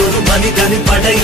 ஒரு மனிதனின் படை.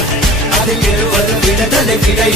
அது எழுவது விடுதலை விடை.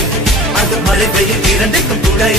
அந்த மழை வெயில் இரண்டுக்கும் துணை.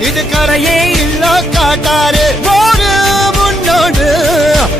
இது கரையே இல்லா காட்டாரு. ஓடு முன்னோடு.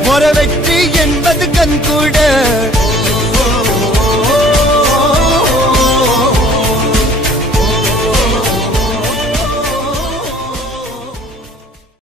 ஒரு வெற்றி என்பது கண் கூட.